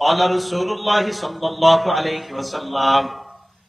قال رسول الله صلى الله عليه وسلم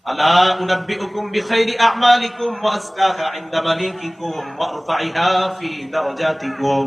ألا أنبئكم بخير أعمالكم وأزكاها عند مليككم وأرفعها في درجاتكم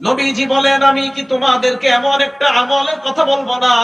নবীজি বলেন আমি কি তোমাদেরকে এমন একটা আমলের কথা বলবো না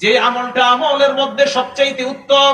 যে আমলটা আমলের মধ্যে সবচাইতে উত্তম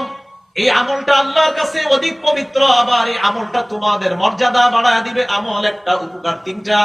এই আমলটা আল্লাহর কাছে অধিক পবিত্র আবার এই আমলটা তোমাদের মর্যাদা বাড়ায় দিবে আমল একটা উপকার তিনটা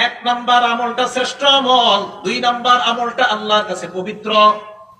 এক নাম্বার আমলটা শ্রেষ্ঠ আমল, দুই নাম্বার আমলটা আল্লাহর কাছে পবিত্র,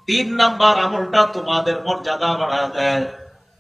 তিন নাম্বার আমলটা তোমাদের মর্যাদা বাড়ায় দেয়।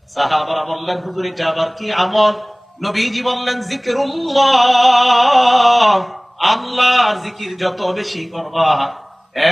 সাহাবারা বললেন, হুজুর, এটা আবার কি আমল? নবীজি বললেন আল্লাহর জিকির যত বেশি করবা,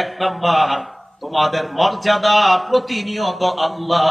এক নাম্বার তোমাদের মর্যাদা প্রতিনিয়ত আল্লাহ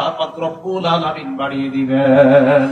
রব্বুল আলামিন বাড়িয়ে দিবেন।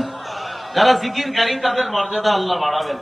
যারা জিকির জিকিরকারী, তাদের মর্যাদা আল্লাহ বাড়াবেন।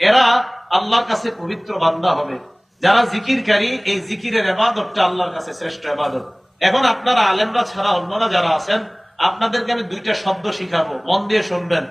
এরা আল্লাহর কাছে পবিত্র বান্দা হবে। যারা জিকিরকারী, এই জিকিরের এবাদতটা আল্লাহর কাছে শ্রেষ্ঠ এবাদত এখন আপনারা আলেমরা ছাড়া অন্যরা যারা আছেন, আপনাদেরকে আমি দুইটা শব্দ শিখাবো। মন দিয়ে শুনবেন।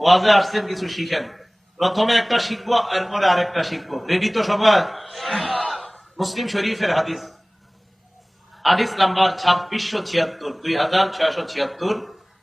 ওয়াজে আসছেন, কিছু শিখেন। প্রথমে একটা শিখব, এরপরে আরেকটা শিখব। রেডি তো সবাই? মুসলিম শরীফের হাদিস। হাদিস নাম্বার ছাব্বিশশো ছিয়াত্তর, দুই হাজার ছয়শো ছিয়াত্তর।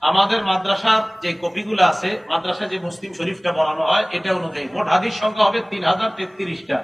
আমাদের মাদ্রাসার যে কপিগুলো আছে মাদ্রাসা যে মুসলিম শরীফটা পড়ানো হয়, এটা অনুযায়ী মোট হাদিস সংখ্যা হবে তিন হাজার তেত্রিশটা।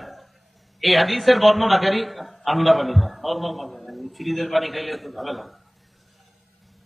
এই হাদিসের বর্ণনাকারী ঠান্ডা পানি ফ্রিজের পানি খাইলে তো ঝামেলা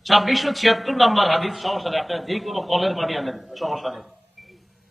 ছাব্বিশশো ছিয়াত্তর নাম্বার হাদিস, সমস্যা আপনার যে কোনো কলের পানি আনেন, সমস্যা নেই।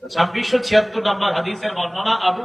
ছাব্বিশশো ছিয়াত্তর নাম্বার হাদিসের বর্ণনা, আবু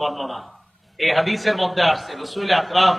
বর্ণনা। এই হাদিসের মধ্যে আসছে, রসুল আকরাম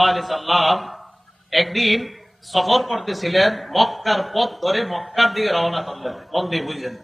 আলাইহি সাল্লাম একদিন সফর করতেছিলেন, মক্কার পথ ধরে মক্কার দিকে রওনা করলেন। বন্দে বুঝলেন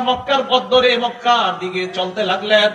মক্কার পথ মক্কার দিকে চলতে লাগলেন।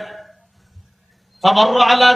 আলা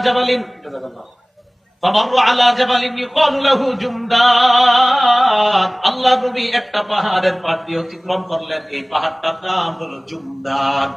فمر على جبل يقال له جمدان আল্লাহ নবী একটা পাহাড়ের পাড় দিয়ে অতিক্রম করলেন এই পাহাড়টার নাম হলো জুমদান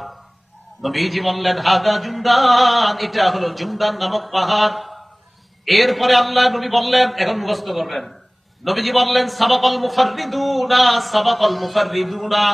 নবীজি বললেন হাদা জুমদান এটা হলো জুমদান নামক পাহাড় এরপরে আল্লাহ নবী বললেন এখন মুখস্থ করবেন নবীজি বললেন সাবাকল মুফাররিদুনা সাবাকল মুফাররিদুনা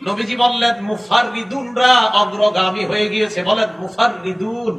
নবীজি বললেন মুফাররিদুনরা অগ্রগামী হয়ে গিয়েছে বলেন মুফাররিদুন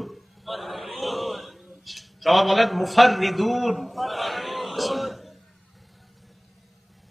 সবাই বলেন, মুফাররিদুন।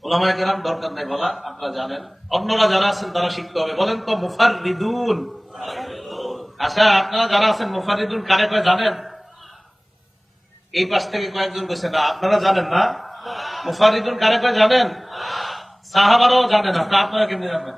ওলামায়ে কেরাম দরকার নাই বলা আপনারা জানেন। অন্যরা যারা আছেন তারা শিখতে হবে। বলেন তো, মুফাররিদুন। আচ্ছা আপনারা যারা আছেন মুফাররিদুন, কারে কয় জানেন? এই পাশ থেকে কয়েকজন কইছে, না, আপনারা জানেন না? মুফারিদুন কারে কয় জানেন? সাহাবারাও জানে না। তা আপনারা কেমনি জানেন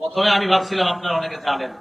প্রথমে আমি ভাবছিলাম আপনারা অনেকে জানেন।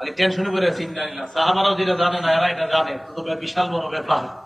আগে টেনশনে পড়ে আছি ইন্দানিল্লাহ সাহাবারাও যেটা জানে না, এরা এটা জানে। তো বিশাল বড় ব্যাপার।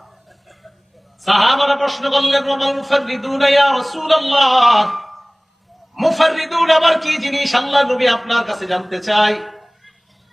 সাহাবারা প্রশ্ন করলেন ওমাল মুফারিদুন ইয়া রাসূলুল্লাহ? মুফারিদুন আবার কি জিনিস? আল্লাহ নবী আপনার কাছে জানতে চাই।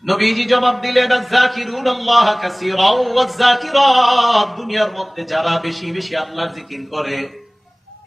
নবীজি জবাব দিলেন আয-যাকিরুন আল্লাহ কাসীরা ওয়াজ-যাকিরাত দুনিয়ার মধ্যে যারা বেশি বেশি আল্লাহর জিকির করে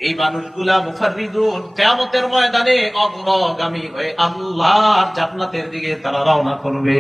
এই মানুষগুলা মুফাররিদুন কিয়ামতের ময়দানে অগ্রগামী হয়ে আল্লাহর জান্নাতের দিকে তারা রওনা করবে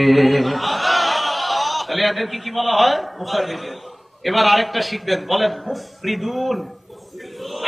তাহলে এদেরকে কি বলা হয় মুফাররিদুন এবার আরেকটা শিখবেন বলেন মুফরিদুন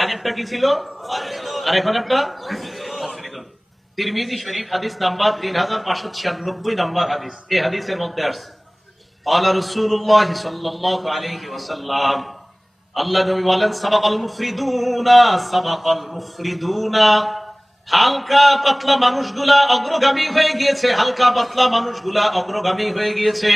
আগেরটা কি ছিল আর এখন একটা মুফরিদুন তিরমিজি শরীফ হাদিস নাম্বার তিন হাজার পাঁচশো ছিয়ানব্বই নাম্বার হাদিস এই হাদিসের মধ্যে আসছে قال رسول الله صلى الله عليه وسلم আল্লাহ নবী বলেন, সাবাকাল মুফরিদুনা সাবাকাল মুফরিদুনা। হালকা পাতলা মানুষগুলা অগ্রগামী হয়ে গিয়েছে, হালকা পাতলা মানুষগুলা অগ্রগামী হয়ে গিয়েছে।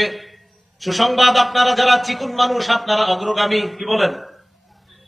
সুসংবাদ, আপনারা যারা চিকুন মানুষ, আপনারা অগ্রগামী, কি বলেন?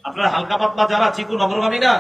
আপনারা হালকা পাতলা যারা চিকুন, অগ্রগামী না?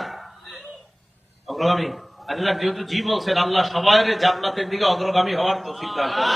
অগ্রগামী? আল্লাহ যেহেতু জি বলছেন, আল্লাহ সবাই জান্নাতের দিকে অগ্রগামী হওয়ার দান করুন।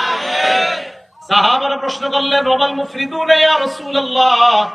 সাহাবারা প্রশ্ন করলেন রমাল মুফরিদুন ইয়া রাসূলুল্লাহ?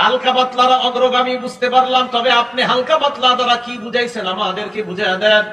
হালকা পাতলারা অগ্রগামী বুঝতে পারলাম, তবে আপনি হালকা পাতলা দ্বারা কি বুঝাইছেন? আমাদেরকে বুঝায় দেন।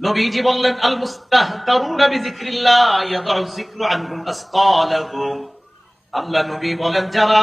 নবীজি বললেন আল মুস্তাহতারুনা বিযিকরিল্লাহ ইয়াদউ যিকরু আনহুম আসকালাহুম। আল্লাহ নবী বলেন, যারা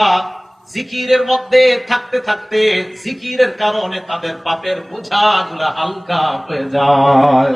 জিকিরের মধ্যে থাকতে থাকতে জিকিরের কারণে তাদের পাপের বোঝাগুলা হালকা হয়ে যায়।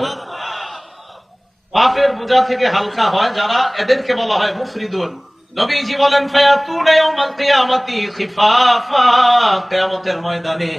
পাপের বোঝা থেকে হালকা হয় যারা, এদেরকে বলা হয় মুফরিদুন। নবীজি বলেন কিয়ামতের ময়দানে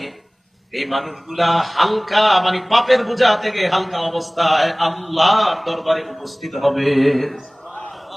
এই মানুষগুলা হালকা মানে পাপের বোঝা থেকে হালকা অবস্থায় আল্লাহর দরবারে উপস্থিত হবে।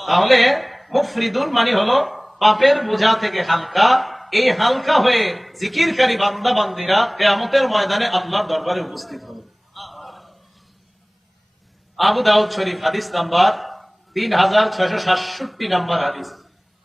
তাহলে মুফরিদুন মানে হলো পাপের বোঝা থেকে হালকা। এই হালকা হয়ে জিকিরকারী বান্দা বান্দিরা কেয়ামতের ময়দানে আল্লাহর দরবারে উপস্থিত হবে। আবু দাউদ শরীফ হাদিস নাম্বার তিন হাজার ছয়শো সাতষট্টি নাম্বার হাদিস।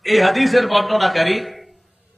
এই হাদিসের বর্ণনাকারী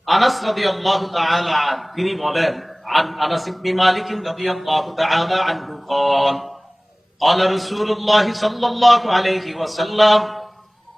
আনাস রাদিয়াল্লাহু তাআলা আন তিনি বলেন عن انس بن مالك رضي الله تعالى عنه قال قال رسول الله صلى الله عليه وسلم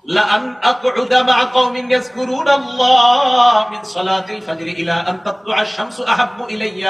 لأن أقعد مع قوم يذكرون الله من صلاة الفجر إلى أن تطلع الشمس أحب إلي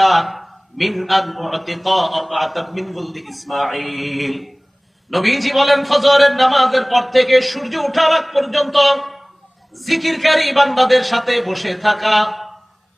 من أن أعتق أربعة من ولد إسماعيل নবীজি বলেন ফজরের নামাজের পর থেকে সূর্য ওঠার আগ পর্যন্ত জিকিরকারী বান্দাদের সাথে বসে থাকা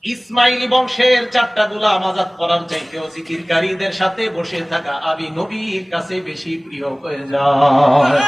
ইসমাইলি বংশের চারটা গুলা আমাজাত করার চাইতেও জিকিরকারীদের সাথে বসে থাকা আবি নবীর কাছে বেশি প্রিয় হয়ে যায়।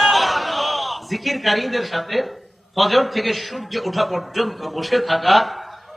জিকিরকারীদের সাথে ফজর থেকে সূর্য ওঠা পর্যন্ত বসে থাকা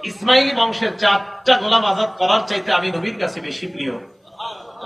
ইসমাইলি বংশের চারটা গোলাম আজাদ করার চাইতে আমি নবীর কাছে বেশি প্রিয়।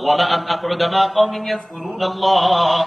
ওয়ালা আন আকরদামা কওমিন ইয়াজকুরুনাল্লাহ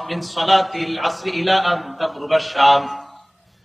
মিন সালাতিল আসরি ইলা আন তাগরুবাশ শামস।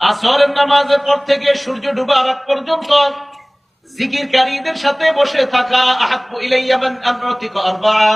আসরের নামাজের পর থেকে সূর্য ডুবার আগ পর্যন্ত জিকিরকারীদের সাথে বসে থাকা, আহাব্বু ইলাইয়া মান আরবা'a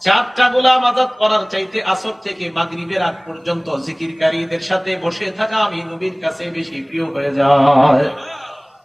চারটা গোলাম আজাদ করার চাইতে আসর থেকে মাগরিবের আগ পর্যন্ত জিকিরকারীদের সাথে বসে থাকা আমি নবীর কাছে বেশি প্রিয় হয়ে যায়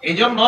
এই জন্য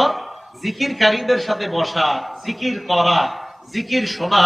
জিকিরকারীদের সাথে বসা, জিকির করা, জিকির শোনা,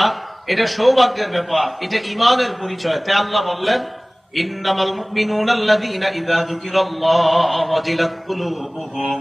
এটা সৌভাগ্যের ব্যাপার, এটা ইমানের পরিচয়। তে আল্লাহ বললেন ইন্নামাল মুমিনুনা আল্লাযীনা ইযা যুকিরাল্লাহু ওয়াজিলাত কুলুবুহুম।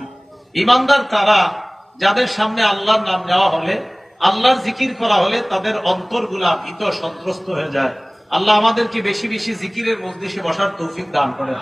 ইমানদার তারা যাদের সামনে আল্লাহর নাম নেওয়া হলে আল্লাহর জিকির করা হলে তাদের অন্তরগুলা ভীত সন্ত্রস্ত হয়ে যায়। আল্লাহ আমাদেরকে বেশি বেশি জিকিরের মজলিসে বসার তৌফিক দান করেন।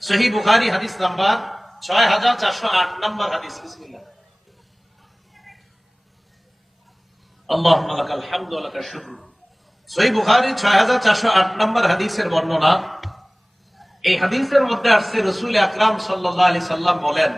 সহি বুখারী হাদিস নাম্বার ছয় হাজার চারশো আট নাম্বার হাদিস। বিসমিল্লাহ। আল্লাহুম্মা লাকাল হামদু ওয়া লাকাশ শুকর সহি বুখারী 6408 নম্বর হাদিসের বর্ণনা। এই হাদিসের মধ্যে আসছে রাসূল আকরাম সাল্লাল্লাহু আলাইহি সাল্লাম বলেন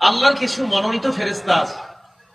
আল্লাহর কিছু মনোনীত ফেরেশতা আছে।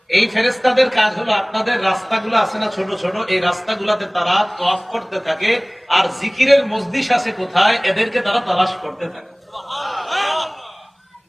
এই ফেরেস্তাদের কাজ হলো আপনাদের রাস্তাগুলো আছে না ছোট ছোট, এই রাস্তাগুলোতে তারা তফ করতে থাকে, আর জিকিরের মজলিস আছে কোথায়, এদেরকে তারা তালাশ করতে থাকে।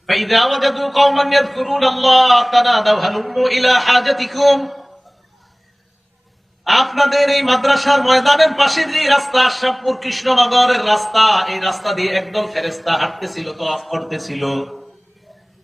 فإذا وجدوا قوما يذكرون الله تنادوا هلموا إلى حاجتكم আপনাদের এই মাদ্রাসার ময়দানের পাশে যে রাস্তা আশরাফপুর কৃষ্ণনগরের রাস্তা এই রাস্তা দিয়ে একদল ফেরেস্তা হাঁটতেছিল তো অফ করতেছিল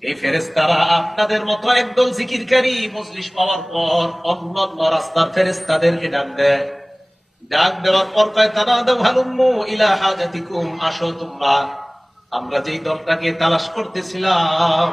এই ফেরেস্তারা আপনাদের মতো একদল জিকিরকারী মজলিস পাওয়ার পর অন্য অন্য রাস্তার ফেরেস্তাদেরকে ডাক দেয় ডাক দেওয়ার পর কয় তারা দাও হালুম্মু ইলা হাজাতিকুম আসো তোমরা আমরা যেই দলটাকে তালাশ করতেছিলাম,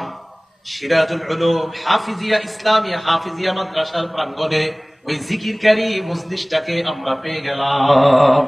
সিরাজুল উলুম হাফিজিয়া ইসলামিয়া, হাফিজিয়া মাদ্রাসার প্রাঙ্গণে ওই জিকিরকারী মজলিসটাকে আমরা পেয়ে গেলাম।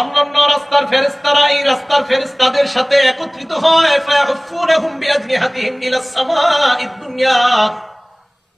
অন্যান্য রাস্তার ফেরেশতারা এই রাস্তার ফেরেশতাদের সাথে একত্রিত হয়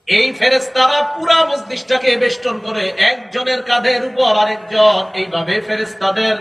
এই ফেরেশতারা পুরা মজলিসটাকে বেষ্টন করে, একজনের কাঁধের উপর আরেকজন, এইভাবে ফেরেশতাদের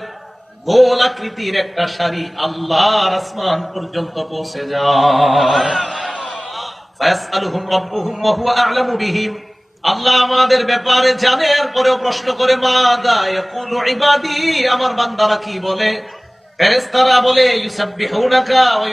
গোল আকৃতির একটা শাড়ি আল্লাহর আসমান পর্যন্ত পৌঁছে যায়। আল্লাহ আমাদের ব্যাপারে জানে আর পরেও প্রশ্ন করে, মাদা ইয়াকুলু ইবাদি? আমার বান্দারা কি বলে? ফেরেশতারা বলে, ইউসাব্বিহুনাকা ওয়া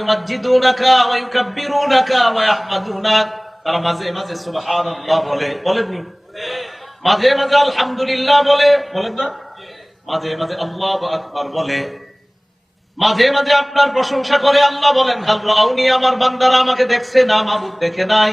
ওয়া ইউকাব্বিরুনাকা ওয়া ইয়াহমাদুনাক তারা মাঝে মাঝে সুবহানাল্লাহ বলে। বলেননি? মাঝে মাঝে আলহামদুলিল্লাহ বলে। বলেন না? মাঝে মাঝে আল্লাহ আকবার বলে। মাঝে মাঝে আপনার প্রশংসা করে আল্লাহ বলেন, হাল রাউনি, আমার বান্দারা আমাকে দেখছে না মাবুদ দেখে নাই।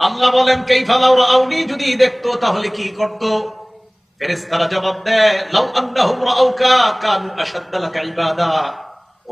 আল্লাহ বলেন কাইফালাউ রাউনি, যদি দেখতো তাহলে কি করত? ফেরেশতারা জবাব দেয়, লাউ আন্নাহুম রাউকা কানু ইবাদা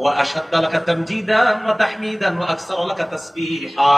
ওয়া তামজিদান ওয়া তাহমিদান ওয়া লাকা তাসবিহা।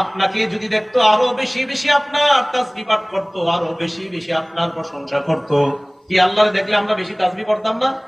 আপনাকে যদি দেখতো, আরও বেশি বেশি আপনার তাসবিহ পাঠ করতো, আরও বেশি বেশি আপনার প্রশংসা করতো। কি আল্লাহরে দেখলে আমরা বেশি তাসবিহ পড়তাম না?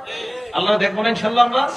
আল্লাহরে দেখব না ইনশাআল্লাহ আমরা?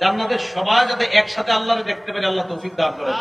জান্নাতের সবাই যাতে একসাথে আল্লাহরে দেখতে পারে আল্লাহ তৌফিক দান করেন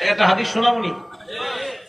এটা হাদিস শোনাবনি?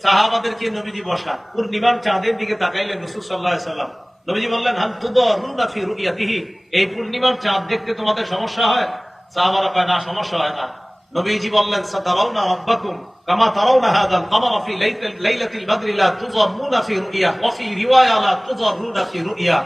সাহাবাদেরকে নবীজি বসা? পূর্ণিমার চাঁদের দিকে তাকাইলেন রসুল সাল্লাহ সাল্লাম। নবীজি বললেন হাল তুদরুনা ফি রুইয়াতিহি? এই পূর্ণিমার চাঁদ দেখতে তোমাদের সমস্যা হয়? সাহাবারা কয় না সমস্যা হয় না। নবীজি বললেন সাতারাউনা না কামা হাদাল কামারা ফি লাইলাতিল লাইলাতিল বাদরি লা তুযাম্মুনা ফি রুইয়া, ওয়া ফি রিওয়ায়া লা তুযাররুনা ফি রুইয়া।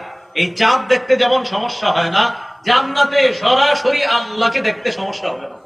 এই চাঁদ দেখতে যেমন সমস্যা হয় না, জান্নাতে সরাসরি আল্লাহকে দেখতে সমস্যা হবে না।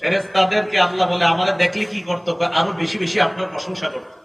ফেরেশতাদেরকে আল্লাহ বলে, আমারে দেখলে কি করতো? আরও বেশি বেশি আপনার প্রশংসা করতো।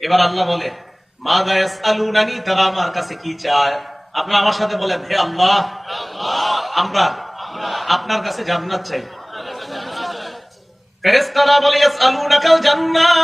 এবার আল্লাহ বলে মা আলুনানি তারা আমার কাছে কি চায়? আপনারা আমার সাথে বলেন, হে আল্লাহ, আমরা আপনার কাছে জান্নাত চাই। ফেরেশতারা বলে ইয়াসআলুনাকাল জান্নাহ।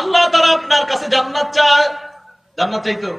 আল্লাহ তারা আপনার কাছে জান্নাত চায়। জান্নাত চাইতো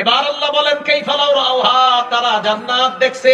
এবার আল্লাহ বলেন রাউহা? তারা জান্নাত দেখছে।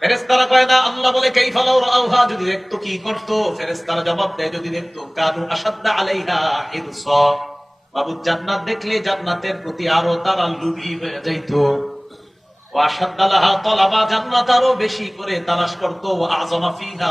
ফেরেশতারা কয় না আল্লাহ বলে রাউহা? যদি দেখতো কি করতো? ফেরেশতারা জবাব দেয় যদি দেখতো কানু আলাইহা বাবু জান্নাত দেখলে জান্নাতের প্রতি আরও তারা লুভি হয়ে যাইতো। ওয়াসাদ্দালাহা তলাবা জান্নাত আরও বেশি করে তালাশ করতো। আজমা ফিহা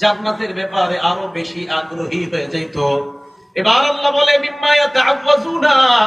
জান্নাতের ব্যাপারে আরও বেশি আগ্রহী হয়ে যাইত। এবার আল্লাহ বলে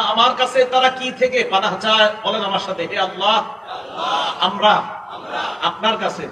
আমার কাছে তারা কি থেকে পানাহ চায়? বলেন আমার সাথে, হে আল্লাহ, আমরা আপনার কাছে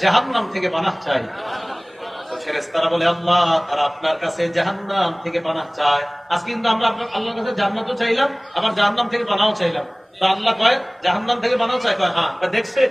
জাহান্নাম থেকে পানাহ চাই। চায়। কিন্তু আমরা আপনার আল্লাহর কাছে জান্নাতও চাইলাম, আবার থেকে চাইলাম। আল্লাহ কয়, জাহান্নাম থেকে পানাও চায়? হ্যাঁ। দেখছে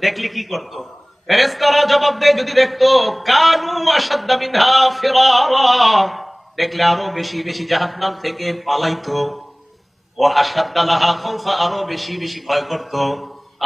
দেখলি কি করতো? ফেরেশতারা জবাব দেয়, যদি দেখতো, কানু আসাদ্দা মিনহা ফিরারা। দেখলে আরও বেশি বেশি জাহান্নাম থেকে পালাইতো। ও আসাদ্দালাহা খাউফা আরও বেশি বেশি ভয় করত।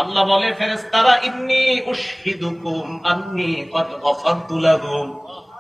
আল্লাহ বলে, ফেরেশতারা, ইন্নি উশহিদুকুম, আন্নি কদ গফারতু লাহুম।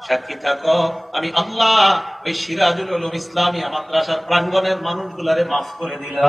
সাক্ষী থাকো, আমি আল্লাহ ওই সিরাজুল উলুম ইসলামিয়া মাদ্রাসার প্রাঙ্গণের মানুষগুলারে মাফ করে দিলাম।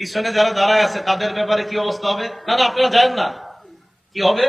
পিছনে যারা দাঁড়ায় আছে, তাদের ব্যাপারে কি অবস্থা হবে? না না, আপনারা জানেন না। কি হবে?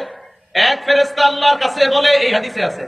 এক ফেরেশতা আল্লাহর কাছে বলে, এই হাদিসে আছে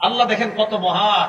আল্লাহ দেখেন কত মহান।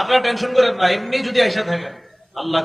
আপনারা টেনশন করেন না, এমনি যদি আইসা থাকেন। আল্লাহ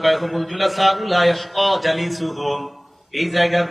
এই জায়গার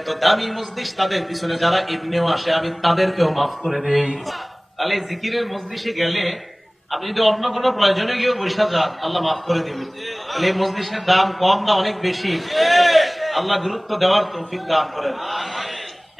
এত দামি মজলিস তাদের পিছনে যারা এমনিও আসে, আমি তাদেরকেও মাফ করে দেই। তাহলে জিকিরের মজলিসে গেলে আপনি যদি অন্য কোনো প্রয়োজনে গিয়ে বসে যান, আল্লাহ মাফ করে দিবেন। তাহলে এই মজলিসের দাম কম না অনেক বেশি। আল্লাহ গুরুত্ব দেওয়ার তৌফিক দান করেন।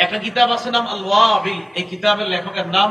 একটা কিতাব আছে নাম আল ওয়াবিল এই কিতাবের লেখকের নাম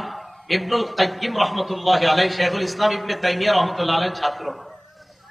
ইবনুল কাইয়িম রাহমাতুল্লাহ আলাইহি, শেখুল ইসলাম ইবনে তাইমিয়া রাহমাতুল্লাহ আলাইহির ছাত্র।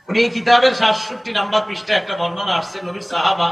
উনি এই কিতাবের 67 নাম্বার পৃষ্ঠায় একটা বর্ণনা আসছে নবীর সাহাবা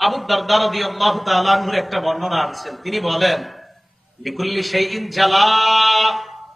আবু দারদা রাদিয়াল্লাহু তাআলা আনহুর একটা বর্ণনা আনছেন। তিনি বলেন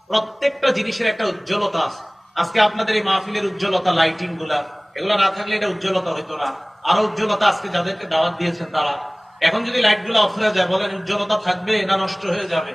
প্রত্যেকটা জিনিসের একটা উজ্জ্বলতা আছে। আজকে আপনাদের এই মাহফিলের উজ্জ্বলতা লাইটিংগুলা এগুলা না থাকলে এটা উজ্জ্বলতা হইতো না। আরও উজ্জ্বলতা আজকে যাদেরকে দাওয়াত দিয়েছেন তারা। এখন যদি লাইটগুলা অফ হয়ে যায়, বলেন উজ্জ্বলতা থাকবে না নষ্ট হয়ে যাবে?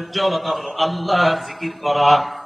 উজ্জ্বলতা হলো আল্লাহ জিকির করা।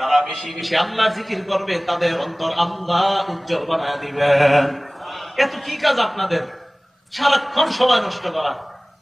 যারা বেশি বেশি আল্লাহ জিকির করবে, তাদের অন্তর আল্লাহ উজ্জ্বল বানায় দিবেন এত কি কাজ আপনাদের? সারাক্ষণ সময় নষ্ট করা।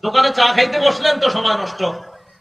দোকানে চা খাইতে বসলেন তো সময় নষ্ট।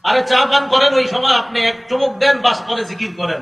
আরে চা পান করেন, ওই সময় আপনি এক চুমুক দেন, বাস করে জিকির করেন।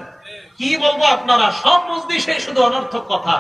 কি বলব আপনারা? সব মজলিসে শুধু অনর্থক কথা।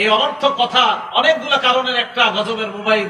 এই অনর্থক কথা অনেকগুলো কারণের একটা গজবের মোবাইল।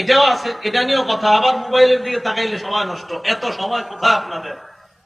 এটাও আছে, এটা নিয়েও কথা। আবার মোবাইলের দিকে তাকাইলে সময় নষ্ট। এত সময় কোথায় আপনাদের?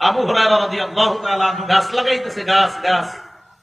আবু হুরায়রা রাদিয়াল্লাহু তাআলা আনহু গাছ লাগাইতেছে গাছ গাছ।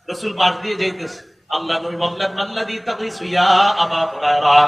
রাসূল পাশ দিয়ে যাইতেছে। আল্লাহ নবী বললেন মাল্লাযী তাগিসু ইয়া আবু হুরায়রা।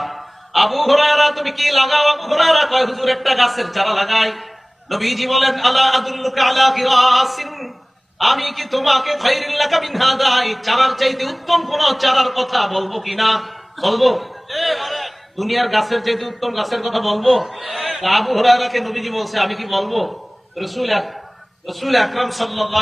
আবু হুরায়রা তুমি কি লাগাও? আবু হুরায়রা কয় হুজুর একটা গাছের চারা লাগাই। নবীজি বলেন আলা আদুল্লুকা আলা গিরাসিন আমি কি তোমাকে খাইরিল লাকা মিন হাদা? এই চারার চাইতে উত্তম কোন চারার কথা বলব কিনা বলব? দুনিয়ার গাছের চাইতে উত্তম গাছের কথা বলব? আবু হুরায়রাকে নবীজি বলছে আমি কি বলব? রসুল রসুল আকরাম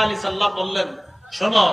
আলাইহি সাল্লাম বললেন, শোনো,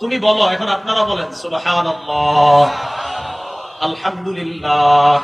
তুমি বলো, এখন আপনারা বলেন, সুবহানাল্লাহ, আলহামদুলিল্লাহ,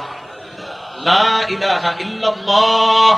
লা ইলাহা ইল্লাল্লাহ,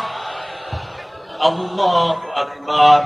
আল্লাহু আকবার।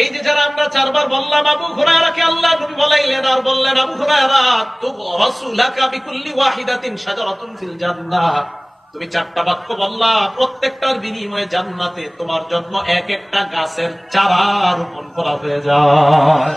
এই যে যারা আমরা চারবার বললাম, আবু হুরায়রাকে আল্লাহ নবী বলাইলেন আর বললেন, আবু হুরায়রা তু রাসূলাকা বিকুল্লি ওয়াহিদাতিন শাজারাতুন ফিল জান্নাহ। তুমি চারটা বাক্য বললা, প্রত্যেকটার বিনিময়ে জান্নাতে তোমার জন্য এক একটা গাছের চারা রোপণ করা হয়ে যায়।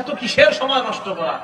এত কিসের সময় নষ্ট করা?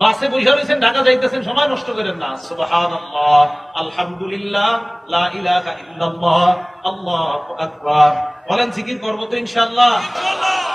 বাসে বসে রয়েছেন ঢাকা যাইতেছেন, সময় নষ্ট করেন না। সুবহানাল্লাহ, আলহামদুলিল্লাহ, লা ইলাহা ইল্লাল্লাহ, আল্লাহু আকবার। বলেন, জিকির করব তো ইনশাআল্লাহ?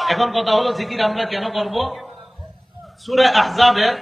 এখন কথা হলো, জিকির আমরা কেন করব? সূরা আহজাবের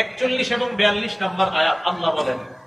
41 এবং 42 নম্বর আয়াত, আল্লাহ বলেন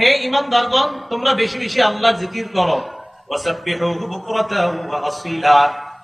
হে তোমরা বেশি বেশি আল্লাহর জিকির করো।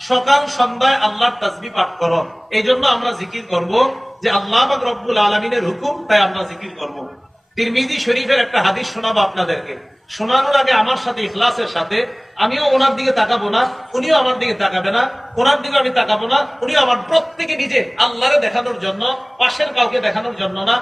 সকাল সন্ধ্যায় আল্লাহর তাসবিহ পাঠ করো। এই জন্য আমরা জিকির করব যে আল্লাহ রব্বুল আলামিনের হুকুম, তাই আমরা জিকির করব। তিরমিজি শরীফের একটা হাদিস শোনাবো আপনাদেরকে। শোনানোর আগে আমার সাথে ইখলাসের সাথে আমিও ওনার দিকে তাকাবো না, উনিও আমার দিকে তাকাবে না, ওনার দিকে আমি তাকাবো না, উনিও আমার প্রত্যেকে নিজে আল্লাহরে দেখানোর জন্য, পাশের কাউকে দেখানোর জন্য না,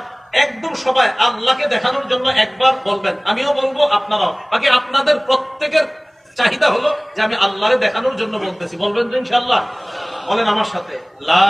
একদম সবাই আল্লাহকে দেখানোর জন্য একবার বলবেন। আমিও বলব, আপনারাও। বাকি আপনাদের প্রত্যেকের চাহিদা হলো যে আমি আল্লাহরে দেখানোর জন্য বলতেছি। বলবেন তো ইনশাআল্লাহ? বলেন আমার সাথে, লা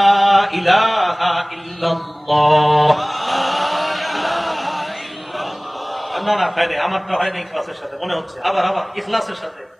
না না হয় আমারটা হয় নাই ইখলাসের সাথে, মনে হচ্ছে। আবার আবার, ইখলাসের সাথে।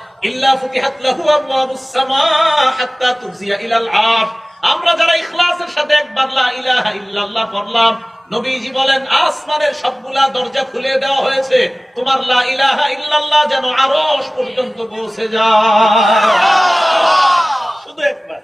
ইল্লা ফুতিহাত লাহু আবওয়াবুস সামা হাত্তা তুজিয়া ইলাল আমরা যারা ইখলাসের সাথে ইলাহা ইল্লাল্লাহ পড়লাম, নবীজি বলেন, আসমানের সবগুলা দরজা খুলে দেওয়া হয়েছে। তোমার লা ইলাহা ইল্লাল্লাহ যেন আরশ পর্যন্ত পৌঁছে যায়। শুধু একবার।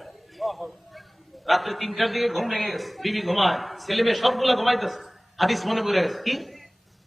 রাত্রে তিনটার দিকে ঘুম লেগে গেছে, বিবি ঘুমায় ছেলে মেয়ে সবগুলা ঘুমাইতেছে। হাদিস মনে পড়ে গেছে। কি?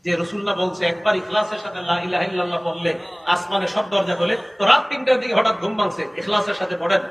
যে রসুল্লাহ বলছে, একবার ইখলাসের সাথে পড়লে আসমানে সব দরজা খোলে, তো রাত তিনটার দিকে হঠাৎ ঘুম ভাঙছে, ইখলাসের সাথে পড়েন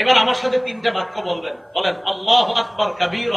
এবার আমার সাথে তিনটা বাক্য বলবেন। বলেন আল্লাহ আকবর কবির।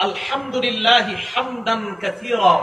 আলহামদুলিল্লাহ হামদান কাসীরা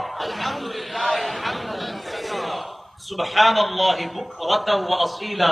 সুবহানাল্লাহি বুকরাতাও ওয়া আসীলা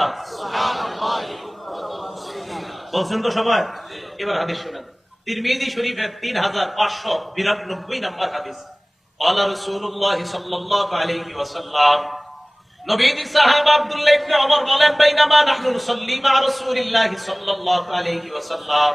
বলছেন তো সবাই এবার হাদিস শুনেন তিরমিজি শরীফের 3592 নম্বর হাদিস قال رسول الله صلى الله عليه وسلم নবীজি সাহাবা আব্দুল্লাহ ইবনে ওমর বলেন বাইনামা নাহনু নুসাল্লি মা রাসূলিল্লাহ সাল্লাল্লাহু আলাইহি ওয়াসাল্লাম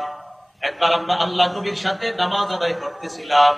একবার আমরা আল্লাহ নবীর সাথে নামাজ আদায় করতেছিলাম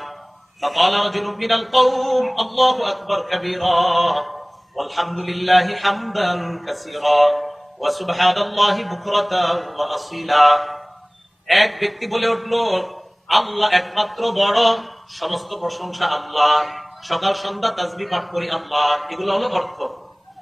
فقال رجل من القوم الله اكبر كبيرا والحمد لله حمدا كثيرا وسبحان الله بكرة وأصيلا এক ব্যক্তি বলে উঠলো আল্লাহ একমাত্র বড় সমস্ত প্রশংসা আল্লাহ সকাল সন্ধ্যা তাজবি পাঠ করি আল্লাহ এগুলো হলো অর্থ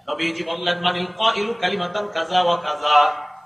নবীজি বললেন মানিল কাইলু কালিমাতান কাজা ওয়া কাজা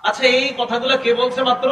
আচ্ছা এই কথাগুলো কে বলছে মাত্র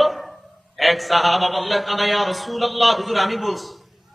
এক সাহাবা বললেন, আনা ইয়া রাসূলুল্লাহ? হুজুর, আমি বলছি,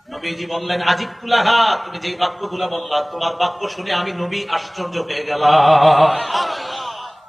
নবীজি বললেন, আজিব কুলাহা তুমি যেই বাক্যগুলো বললা, তোমার বাক্য শুনে আমি নবী আশ্চর্য হয়ে গেলাম।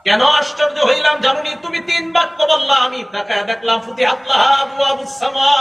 কেন আশ্চর্য হইলাম জানুনি? তুমি তিন বাক্য বললা, আমি তাকায় দেখলাম ফুতি আল্লাহ আবু সামা।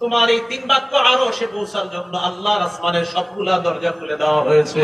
তোমার এই তিন বাক্য আরও সে পৌঁছার জন্য আল্লাহর আসমানের সবগুলা দরজা খুলে দেওয়া হয়েছে।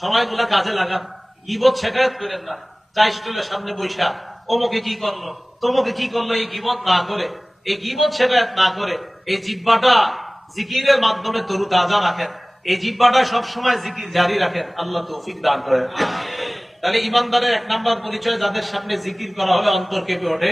সময়গুলা কাজে লাগান। গিবত শেখায়ত করেন না। চা সামনে বৈশা অমুকে কি করল? তোমাকে কি করল? এই গিবত না করে, এই গিবত শেখায়ত না করে, এই জিব্বাটা জিকিরের মাধ্যমে তরু তাজা রাখেন। এই জিব্বাটা সব সময় জিকির জারি রাখেন। আল্লাহ তৌফিক দান করেন। তাহলে ইমানদারের এক নাম্বার পরিচয় যাদের সামনে জিকির করা হবে, অন্তর কেঁপে ওঠে।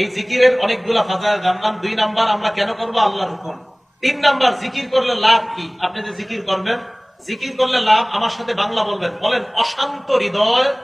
এই জিকিরের অনেকগুলা ফাজা জানলাম। দুই নাম্বার আমরা কেন করব? আল্লাহর হুকুম। তিন নাম্বার, জিকির করলে লাভ কি? আপনি যে জিকির করবেন জিকির করলে লাভ, আমার সাথে বাংলা বলবেন। বলেন, অশান্ত হৃদয়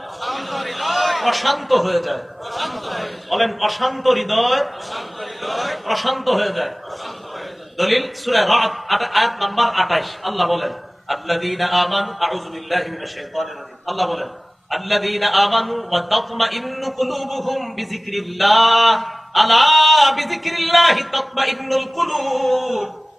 অশান্ত হয়ে যায়। বলেন, অশান্ত হৃদয় প্রশান্ত হয়ে যায়। দলিল, সূরা আটা- আয়াত নাম্বার 28 আল্লাহ বলেন আল্লাহ বলেন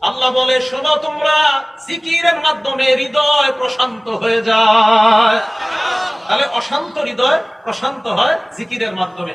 আল্লাহ বলে, শোনো তোমরা, জিকিরের মাধ্যমে হৃদয় প্রশান্ত হয়ে যায়। তাহলে অশান্ত হৃদয় প্রশান্ত হয় জিকিরের মাধ্যমে।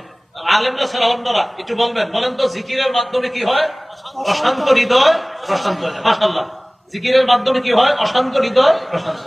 আলেমরা ছাড়া অন্যরা, একটু বলবেন, বলেন তো, জিকিরের মাধ্যমে কি হয়? অশান্ত হৃদয় প্রশান্ত হয় মাসাল্লাহ জিকিরের মাধ্যমে কি হয়? অশান্ত হৃদয় প্রশান্ত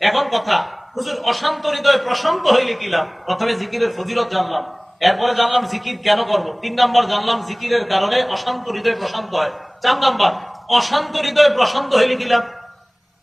এখন কথা, হুজুর, অশান্ত হৃদয় প্রশান্ত হইলে কি লাভ? প্রথমে জিকিরের ফজিলত জানলাম। এরপরে জানলাম জিকির কেন করব? তিন নাম্বার জানলাম জিকিরের কারণে অশান্ত হৃদয় প্রশান্ত হয়। চার নাম্বার অশান্ত হৃদয় প্রশান্ত হইলে কি লাভ?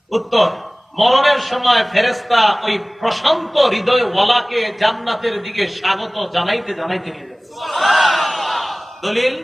উত্তর, মরণের সময় ফেরেস্তা ওই প্রশান্ত হৃদয় ওয়ালাকে জান্নাতের দিকে স্বাগত জানাইতে জানাইতে নিয়ে যাবে। দলিল,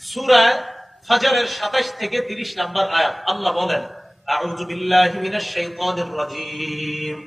সুরায় ফাজারের 27 থেকে 30 নাম্বার আয়াত। আল্লাহ বলেন, আউযু বিল্লাহি মিনাশ শাইতানির রাজীম।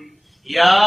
ইয়া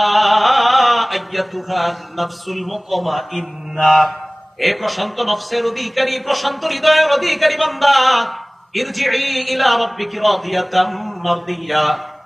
আইয়াতুহান নাফসুল মুতমাইন্না। হে প্রশান্ত নফসের অধিকারী, প্রশান্ত হৃদয়ের অধিকারী বান্দা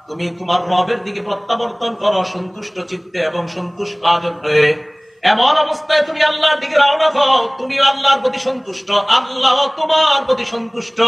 তুমি তোমার রবের দিকে প্রত্যাবর্তন করো সন্তুষ্ট চিত্তে এবং সন্তুষ্ট আদর হয়ে এমন অবস্থায় তুমি আল্লাহর দিকে রওনা হও তুমি আল্লাহর প্রতি সন্তুষ্ট আল্লাহ তোমার প্রতি সন্তুষ্ট।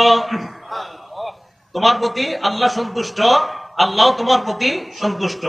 তোমার প্রতি আল্লাহ সন্তুষ্ট আল্লাহ তোমার প্রতি সন্তুষ্ট।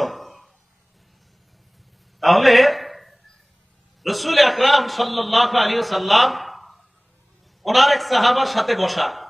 তাহলে রসুল আকরাম সাল্লাহ আলী সাল্লাম ওনার এক সাহাবার সাথে বসা।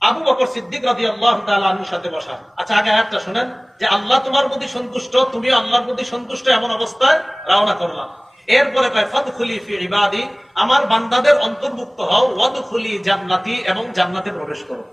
আবু বকর সিদ্দিক রাজি আল্লাহ তালুর সাথে বসা। আচ্ছা আগে একটা শোনেন। যে আল্লাহ তোমার প্রতি সন্তুষ্ট তুমি আল্লাহর প্রতি সন্তুষ্ট এমন অবস্থায় রওনা করলাম। এরপরে আমার বান্দাদের অন্তর্ভুক্ত হও খুলি জান্নাতি এবং জান্নাতে প্রবেশ করো।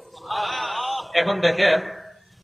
এখন দেখেন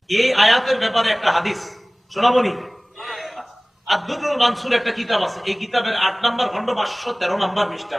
এই আয়াতের ব্যাপারে একটা হাদিস। শোনাবনি হ্যাঁ। আব্দুল মানসুর একটা কিতাব আছে। এই কিতাবের আট নম্বর খন্ড পাঁচশো তেরো নম্বর মিস্টার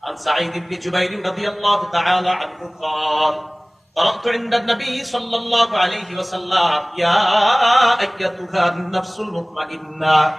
আন সাঈদ ইবনে জুবাইর রাদিয়াল্লাহু তাআলা আনহু عنه قال قرأت عند النبي صلى الله عليه وسلم يا أيتها النفس المطمئنة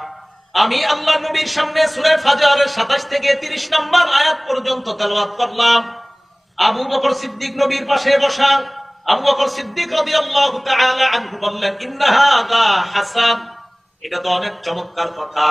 আমি আল্লাহ নবীর সামনে সূরা ফাজারের 27 থেকে 30 নম্বর আয়াত পর্যন্ত তেলাওয়াত করলাম আবু বকর সিদ্দিক নবীর পাশে বসা আবু বকর সিদ্দিক রাদিয়াল্লাহু তাআলা আনহু বললেন ইন্না হাযা হাসান এটা তো অনেক চমৎকার কথা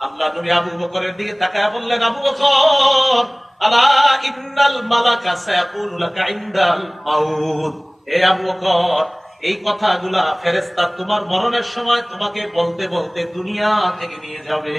আল্লাহ নবী আবু বকরের দিকে তাকায় বললেন আবু বকর আলা ইন্নাল মালাকা সায়াকুলু লাকা ইনদাল মাউত। হে আবু বকর এই কথাগুলা ফেরেশতা তোমার মরণের সময় তোমাকে বলতে বলতে দুনিয়া থেকে নিয়ে যাবে।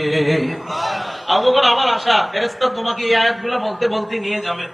আবু বকর আমার আশা ফেরেশতা তোমাকে এই আয়াতগুলো বলতে বলতে নিয়ে যাবে।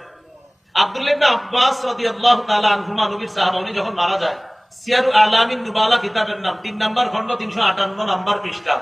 আব্দুল্লাহ আব্বাস রাদিয়াল্লাহু তাআলা আনহুমা নবীর সাহাবা উনি যখন মারা যায় সিয়ারু আলামিন নুবালা কিতাবের নাম তিন নাম্বার আটান্ন নাম্বার পৃষ্ঠা।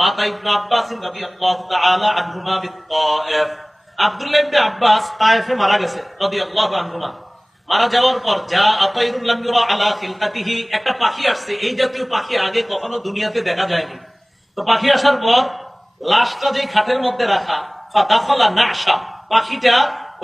মাতা ইবনে আব্বাস রাদিয়াল্লাহু তাআলা আনহুমা বিত্তায়েফ আব্দুল্লাহ আব্বাস তায়েফে মারা গেছে মারা যাওয়ার পর, যা আলা খিলকাতিহি একটা পাখি আসছে। এই জাতীয় পাখি আগে কখনো দুনিয়াতে দেখা যায়নি। তো পাখি আসার পর, লাশটা খাটের মধ্যে রাখা, ফাদাখালা নাশা, পাখিটা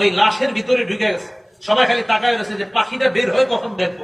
ওই লাশের ভিতরে ঢুকে গেছে। সবাই খালি তাকায় রয়েছে যে পাখিটা বের হয় কখন দেখব?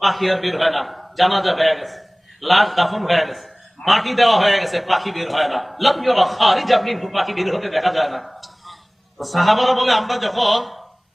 পাখি আর বের হয় না, জানাজা হয়ে গেছে, লাশ দাফন হয়ে গেছে, মাটি দেওয়া হয়ে গেছে, পাখি বের হয় না। লামিয়া খারিজ আপনি পাখি বের হতে দেখা যায় না। সাহাবারা বলে আমরা যখন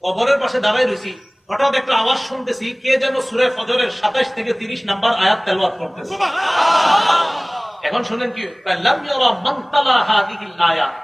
কবরের পাশে দাঁড়াই রয়েছি হঠাৎ একটা আওয়াজ শুনতেছি কে যেন সুরে ফজরের সাতাইশ থেকে তিরিশ নাম্বার আয়াত তেলওয়াত করতেছে। এখন শুনেন কি আয়াত।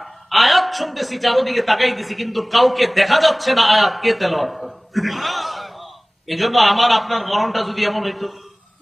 আয়াত শুনতেছি চারোদিকে তাকাই দিছি কিন্তু কাউকে দেখা যাচ্ছে না আয়াত কে তেলাওয়াত করে এই জন্য আমার আপনার মরণটা যদি এমন হইতো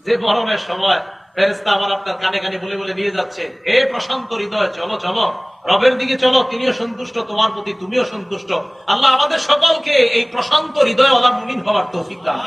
যে মরণের সময় ফেরেস্তা আমার আপনার কানে কানে বলে বলে নিয়ে যাচ্ছে হে প্রশান্ত হৃদয় চলো চলো। রবের দিকে চলো, তিনিও সন্তুষ্ট, তোমার প্রতি তুমিও সন্তুষ্ট। আল্লাহ আমাদের সকলকে এই প্রশান্ত হৃদয় ওলা মুমিন হওয়ার তৌফিক দান।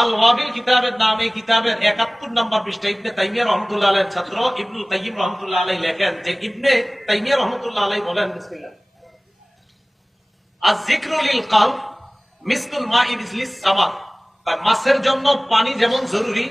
আল ওয়াবিল কিতাবের নাম, এই কিতাবের একাত্তর পৃষ্ঠা, ইবনে তাইমিয়া রহমতুল্লাহ ছাত্র ইবনুল কাইয়িম রহমতুল্লাহ আলাইহি লেখেন যে ইবনে তাইমিয়া রহমতুল্লাহ আলাইহি বলেন, বিসমিল্লাহ। আয-যিকরু লিল কলব মিসলুল মাই সামা মাছের জন্য পানি যেমন জরুরি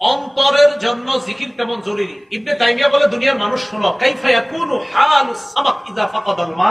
অন্তরের জন্য জিকির তেমন জরুরি। ইবনে তাইমিয়া বলে দুনিয়ার মানুষ শোনো কাইফা ইয়াকুনু হালুস সামাক ইযা ফাকাদাল মা?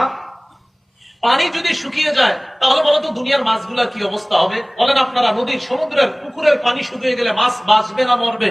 পানি যদি শুকিয়ে যায় তাহলে বলো তো দুনিয়ার মাছগুলার কি অবস্থা হবে? বলেন আপনারা নদীর সমুদ্রের পুকুরের পানি শুকিয়ে গেলে মাছ বাঁচবে না মরবে?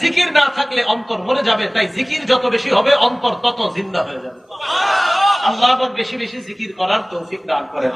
জিকির না থাকলে অন্তর মরে যাবে তাই জিকির যত বেশি হবে অন্তর তত জিন্দা হয়ে যাবে। আল্লাহ আবার বেশি বেশি জিকির করার তৌফিক দান করেন।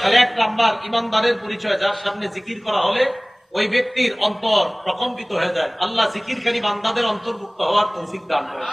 তাহলে এক নাম্বার ইমানদারের পরিচয় যার সামনে জিকির করা হলে ওই ব্যক্তির অন্তর প্রকম্পিত হয়ে যায়। আল্লাহ জিকিরকারী বান্দাদের অন্তর্ভুক্ত হওয়ার তৌফিক দান করেন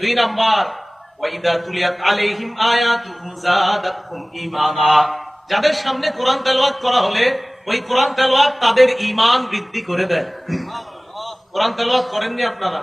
দুই নাম্বার ওয়াইদা তুলিয়াত আলাইহিম আয়াতুহু যাদাতহুম ঈমানা। যাদের সামনে কোরআন তেলাওয়াত করা হলে ওই কোরআন তেলাওয়াত তাদের ঈমান বৃদ্ধি করে দেয়। কোরআন তেলাওয়াত করেননি আপনারা?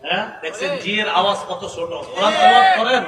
হ্যাঁ দেখছেন জি। এর আওয়াজ কত ছোট। কোরআন তেলাওয়াত করেন?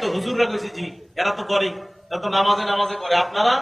তো হুজুররা কইছে জি এরা তো করে এরা তো নামাজে নামাজে করে। আপনারা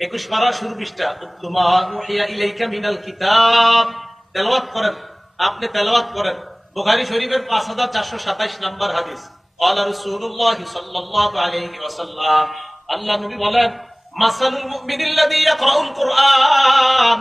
একুশ পারা শুরু পৃষ্ঠা উতলুমা উহিয়া ইলাইকা মিনাল কিতাব তেলাওয়াত করেন আপনি তেলাওয়াত করেন বুখারী শরীফের 5427 নাম্বার হাদিস قال رسول الله صلى الله عليه وسلم আল্লাহ নবী বলেন মাসালুল মুমিনিল্লাযী ইয়াকরাউল কুরআন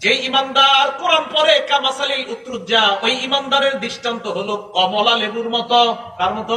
যে ইমানদার কোরআন পড়ে কামাসালিল উত্রুজ্জা ওই ইমানদারের দৃষ্টান্ত হলো কমলা লেবুর মতো কার মতো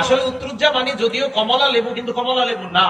আসলে উত্রুজ্জা মানে যদিও কমলা লেবু কিন্তু কমলা লেবু না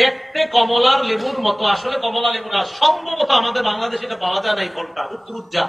দেখতে কমলার লেবুর মতো, আসলে কমলা লেবু না, সম্ভবত আমাদের বাংলাদেশে এটা পাওয়া যায় না এই ফলটা, উত্তরুজ্জা।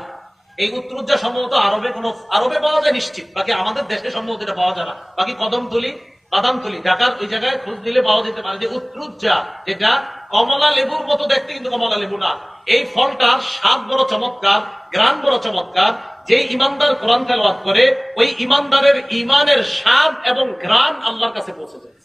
এই উত্তরুজ্জা সম্ভবত আরবে কোনো, আরবে পাওয়া যায় নিশ্চিত, বাকি আমাদের দেশে সম্ভবত এটা পাওয়া যায় না। বাকি কদমতলি, বাদামতলি, ঢাকার ওই জায়গায় খোঁজ দিলে পাওয়া যেতে পারে যে উত্তরুজ্জা, যেটা কমলা লেবুর মতো দেখতে কিন্তু কমলা লেবু না। এই ফলটার স্বাদ বড় চমৎকার, গ্রান বড় চমৎকার যে ইমানদার কোরআন তেলাওয়াত করে, ওই ইমানদারের ইমানের স্বাদ এবং গ্রান আল্লাহর কাছে পৌঁছে যায়।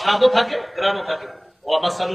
স্বাদও থাকে থাকে। যে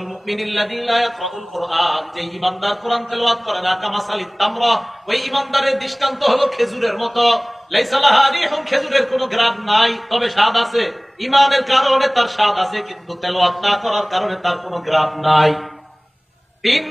তিন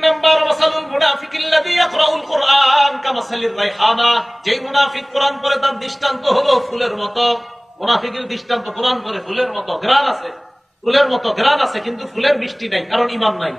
যেই মুনাফিক কোরআন পড়ে তার দৃষ্টান্ত হলো ফুলের মতো। মুনাফিকের দৃষ্টান্ত কোরআন পড়ে ফুলের মতো গ্রান আছে। ফুলের মতো গ্রান আছে, কিন্তু ফুলের মিষ্টি নাই, কারণ ঈমান নাই।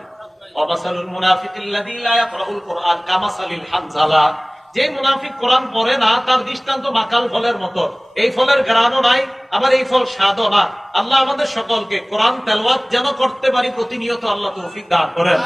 যে মুনাফিক কোরআন পড়ে না, তার দৃষ্টান্ত মাকাল ফলের মতো। এই ফলের গ্রানও নাই, আবার এই ফল স্বাদও না। আল্লাহ আমাদের সকলকে কোরআন তেলওয়াত যেন করতে পারি, প্রতিনিয়ত আল্লাহ তৌফিক দান করেন।